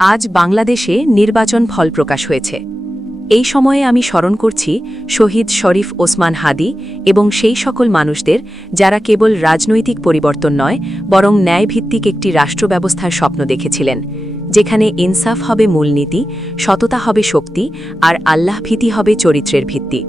আজ বাংলাদেশে নির্বাচন ফল প্রকাশ হয়েছে। এই সময়ে আমি স্মরণ করছি শহীদ শরীফ ওসমান হাদি এবং সেই সকল মানুষদের যারা কেবল রাজনৈতিক পরিবর্তন নয়, বরং ন্যায়ভিত্তিক একটি রাষ্ট্র ব্যবস্থার স্বপ্ন দেখেছিলেন, যেখানে ইনসাফ হবে মূলনীতি, সততা হবে শক্তি, আর আল্লাহ ভীতি হবে চরিত্রের ভিত্তি।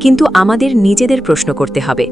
কিন্তু আমাদের নিজেদের প্রশ্ন করতে হবে,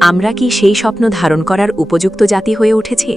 আমরা কি সেই স্বপ্ন ধারণ করার উপযুক্ত জাতি হয়ে উঠেছি?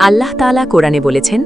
আল্লাহ তাআলা কোরআনে বলেছেন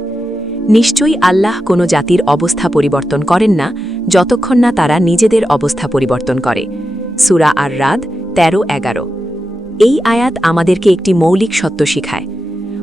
নিশ্চয়ই আল্লাহ কোনো জাতির অবস্থা পরিবর্তন করেন না, যতক্ষণ না তারা নিজেদের অবস্থা পরিবর্তন করে। সুরা আর রাদ তেরো, এগারো। এই আয়াত আমাদেরকে একটি মৌলিক সত্য শিখায়।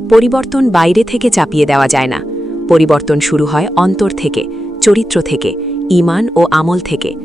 পরিবর্তন বাইরে থেকে চাপিয়ে দেওয়া যায় না। পরিবর্তন শুরু হয় অন্তর থেকে, চরিত্র থেকে ইমান ও আমল থেকে।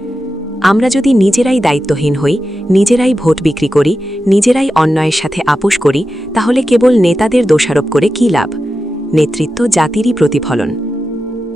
আমরা যদি নিজেরাই দায়িত্বহীন হই, নিজেরাই ভোট বিক্রি করি, নিজেরাই অন্যায়ের সাথে আপোষ করি, তাহলে কেবল নেতাদের দোষারোপ করে কী লাভ? নেতৃত্ব জাতিরই প্রতিফলন।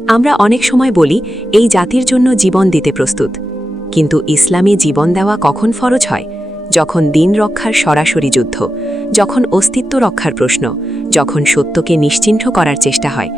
আমরা অনেক সময় বলি, এই জাতির জন্য জীবন দিতে প্রস্তুত। কিন্তু ইসলামে জীবন দেওয়া কখন ফরজ হয়? যখন দিন রক্ষার সরাসরি যুদ্ধ, যখন অস্তিত্ব রক্ষার প্রশ্ন, যখন সত্যকে নিশ্চিহ্ন করার চেষ্টা হয়।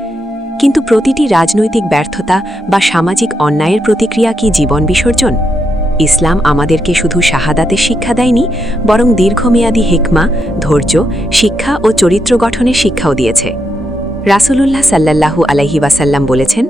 কিন্তু প্রতিটি রাজনৈতিক ব্যর্থতা বা সামাজিক অন্যায়ের প্রতিক্রিয়া কি জীবন বিসর্জন? ইসলাম আমাদেরকে শুধু শাহাদাতে শিক্ষা দেয়নি, বরং দীর্ঘমেয়াদী হেকমা, ধৈর্য, শিক্ষা ও চরিত্র গঠনের শিক্ষাও দিয়েছে। রাসূলুল্লাহ সাল্লাল্লাহু আলাইহি ওয়াসাল্লাম বলেছেন,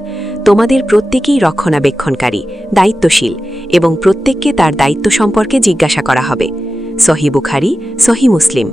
তোমাদের প্রত্যেকেই রক্ষণাবেক্ষণকারী, দায়িত্বশীল এবং প্রত্যেককে তার দায়িত্ব সম্পর্কে জিজ্ঞাসা করা হবে। সহি বুখারি, সহি মুসলিম।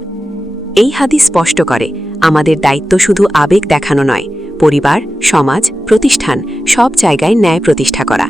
এই হাদিস স্পষ্ট করে, আমাদের দায়িত্ব শুধু আবেগ দেখানো নয়, পরিবার, সমাজ, প্রতিষ্ঠান, সব জায়গায় ন্যায় প্রতিষ্ঠা করা।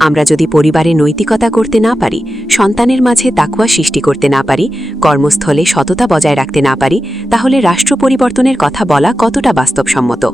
আমরা যদি পরিবারে নৈতিকতা করতে না পারি, সন্তানের মাঝে তাকুয়া সৃষ্টি করতে না পারি, কর্মস্থলে সততা বজায় রাখতে না পারি, তাহলে রাষ্ট্র পরিবর্তনের কথা বলা কতটা বাস্তবসম্মত?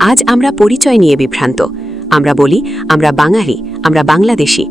আজ আমরা পরিচয় নিয়ে বিভ্রান্ত। আমরা বলি, আমরা বাঙালি, আমরা বাংলাদেশি।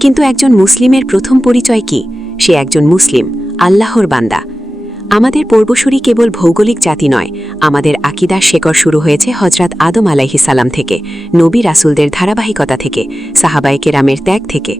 কিন্তু একজন মুসলিমের প্রথম পরিচয় কি? সে একজন মুসলিম, আল্লাহর বান্দা। আমাদের পূর্বসূরি কেবল ভৌগোলিক জাতি নয়, আমাদের আকিদার শেকড় শুরু হয়েছে হজরত আদম সালাম থেকে, নবী রাসুলদের ধারাবাহিকতা থেকে সাহাবাই কেরামের ত্যাগ থেকে।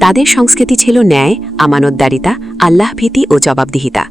তাদের সংস্কৃতি ছিল ন্যায়, আমানতদারিতা আল্লাহভীতি ও জবাবদিহিতা।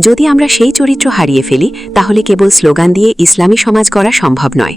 যদি আমরা সেই চরিত্র হারিয়ে ফেলি, তাহলে কেবল স্লোগান দিয়ে ইসলামী সমাজ গড়া সম্ভব নয়।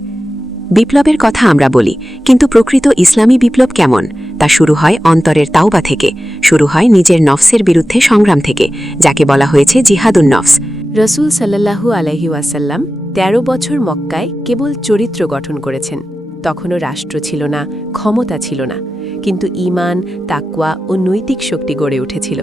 বিপ্লবের কথা আমরা বলি, কিন্তু প্রকৃত ইসলামী বিপ্লব কেমন? তা শুরু হয় অন্তরের তাওবা থেকে। শুরু হয় নিজের নফসের বিরুদ্ধে সংগ্রাম থেকে, যাকে বলা হয়েছে জিহাদুন নফস। রসুল সাল্লাহু আলহি ওয়াসাল্লাম ১৩ বছর মক্কায় কেবল চরিত্র গঠন করেছেন। তখনও রাষ্ট্র ছিল না, ক্ষমতা ছিল না, কিন্তু ইমান তাকুয়া ও নৈতিক শক্তি গড়ে উঠেছিল।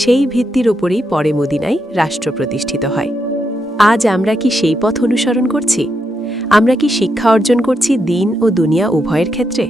সেই ভিত্তির ওপরেই পরে মদিনায় রাষ্ট্র প্রতিষ্ঠিত হয়। আজ আমরা কি সেই পথ অনুসরণ করছি? আমরা কি শিক্ষা অর্জন করছি দিন ও দুনিয়া উভয়ের ক্ষেত্রে?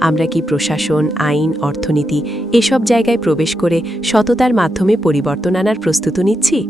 আমরা কি প্রশাসন, আইন, অর্থনীতি এসব জায়গায় প্রবেশ করে সততার মাধ্যমে পরিবর্তন আনার প্রস্তুতি নিচ্ছি?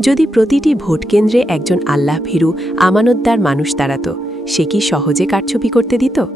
যদি প্রতিটি ভোট কেন্দ্রে একজন আল্লাহ ভীরু, আমানতদার মানুষ দাঁড়াত, সে কি সহজে কারচুপি করতে দিত?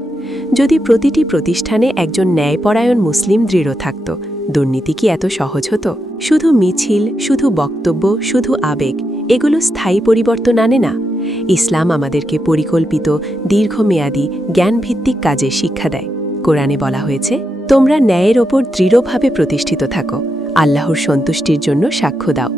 যদি প্রতিটি প্রতিষ্ঠানে একজন ন্যায়পরায়ণ মুসলিম দৃঢ় থাকত, দুর্নীতি কি এত সহজ হতো? শুধু মিছিল, শুধু বক্তব্য, শুধু আবেগ, এগুলো স্থায়ী পরিবর্তন আনে না। ইসলাম আমাদেরকে পরিকল্পিত, দীর্ঘমেয়াদী, জ্ঞানভিত্তিক কাজে শিক্ষা দেয়। কোরআনে বলা হয়েছে, তোমরা ন্যায়ের ওপর দৃঢ়ভাবে প্রতিষ্ঠিত থাকো। আল্লাহর সন্তুষ্টির জন্য সাক্ষ্য দাও।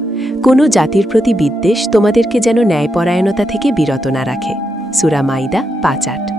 কোনো জাতির প্রতি বিদ্বেষ তোমাদেরকে যেন ন্যায়পরায়ণতা থেকে বিরত না রাখে। সুরা মাইদা, পাঁচ আট।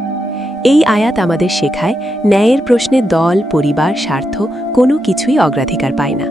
এই আয়াত আমাদের শেখায়, ন্যায়ের প্রশ্নে দল, পরিবার, স্বার্থ কোনো কিছুই অগ্রাধিকার পায় না।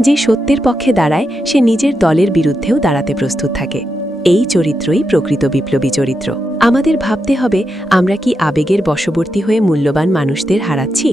যে সত্যের পক্ষে দাঁড়ায়, সে নিজের দলের বিরুদ্ধেও দাঁড়াতে প্রস্তুত থাকে। এই চরিত্রই প্রকৃত বিপ্লবী চরিত্র। আমাদের ভাবতে হবে, আমরা কি আবেগের বশবর্তী হয়ে মূল্যবান মানুষদের হারাচ্ছি?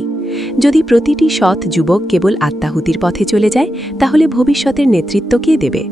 যদি প্রতিটি সৎ যুবক কেবল আত্মাহুতির পথে চলে যায়, তাহলে ভবিষ্যতের নেতৃত্ব কে দেবে?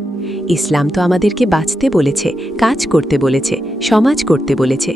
ইসলাম তো আমাদেরকে বাঁচতে বলেছে, কাজ করতে বলেছে, সমাজ করতে বলেছে।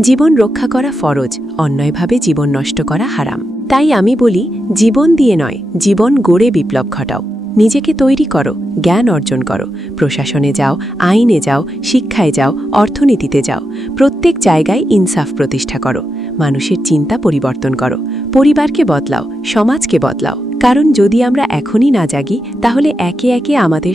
জীবন রক্ষা করা ফরজ, অন্যয়ভাবে জীবন নষ্ট করা হারাম। তাই আমি বলি, জীবন দিয়ে নয়, জীবন গড়ে বিপ্লব ঘটাও। নিজেকে তৈরি করো, জ্ঞান অর্জন করো। প্রশাসনে যাও, আইনে যাও, শিক্ষায় যাও, অর্থনীতিতে যাও। প্রত্যেক জায়গায় ইনসাফ প্রতিষ্ঠা করো। মানুষের চিন্তা পরিবর্তন করো। পরিবারকে বদলাও, সমাজকে বদলাও। কারণ যদি আমরা এখনই না জাগি, তাহলে একে একে আমাদের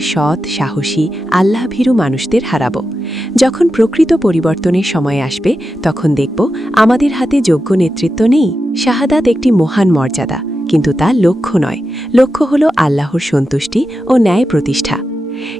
সৎ, সাহসী, আল্লাহভীরু মানুষদের হারাবো। যখন প্রকৃত পরিবর্তনের সময় আসবে, তখন দেখব আমাদের হাতে যোগ্য নেতৃত্ব নেই। শাহাদাত একটি মহান মর্যাদা। কিন্তু তা লক্ষ্য নয়। লক্ষ্য হল আল্লাহর সন্তুষ্টি ও ন্যায় প্রতিষ্ঠা।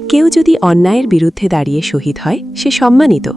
কেউ যদি অন্যায়ের বিরুদ্ধে দাঁড়িয়ে শহীদ হয়, সে সম্মানিত।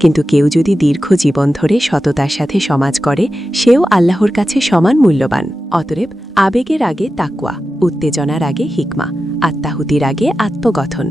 কিন্তু কেউ যদি দীর্ঘ জীবন ধরে সততার সাথে সমাজ করে, সেও আল্লাহর কাছে সমান মূল্যবান। অতরেব আবেগের আগে তাকুয়া উত্তেজনার আগে হিকমা। আত্মাহুতির আগে আত্মগঠন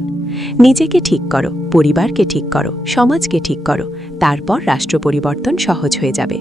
নিজেকে ঠিক করো, পরিবারকে ঠিক করো, সমাজকে ঠিক করো, তারপর রাষ্ট্র পরিবর্তন সহজ হয়ে যাবে।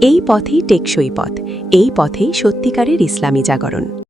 এই পথেই টেকসই পথ, এই পথেই সত্যিকারের ইসলামী জাগরণ।